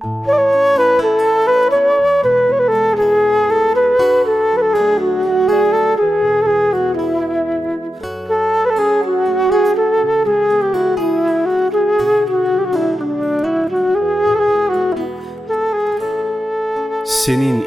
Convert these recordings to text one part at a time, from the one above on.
Senin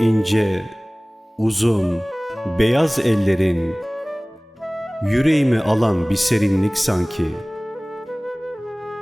ince, uzun, beyaz ellerin Yüreğimi alan bir serinlik sanki.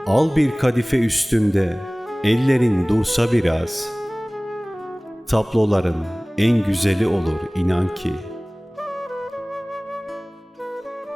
Al bir kadife üstünde ellerin dursa biraz Tabloların en güzeli olur inan ki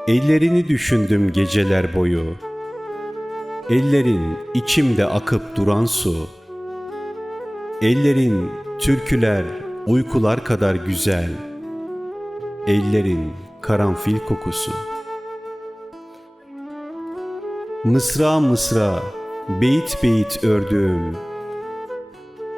Ellerini düşündüm geceler boyu Ellerin içimde akıp duran su Ellerin türküler, uykular kadar güzel. Ellerin karanfil kokusu. Mısra mısra, beyit beyit ördüğüm.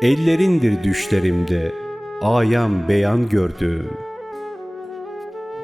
Ellerindir düşlerimde, ayan beyan gördüğüm.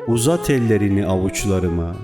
Uzat ellerini avuçlarıma.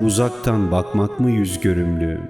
Uzaktan bakmak mı yüz görümlüğüm?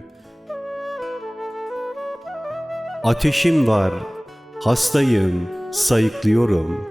Ateşim var, hastayım, sayıklıyorum.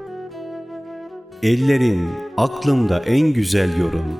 Ellerin aklımda en güzel yorum.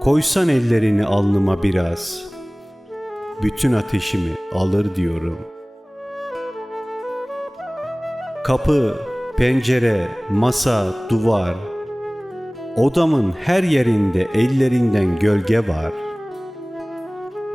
Koysan ellerini alnıma biraz, bütün ateşimi alır diyorum. Kapı, pencere, masa, duvar, odamın her yerinde ellerinden gölge var.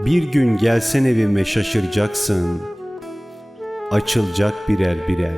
Bir gün gelsen evime şaşıracaksın. Açılacak birer birer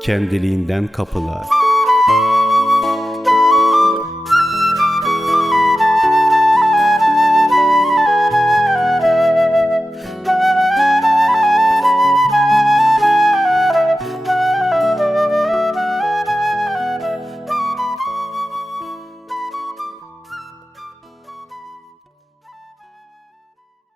kendiliğinden kapılar.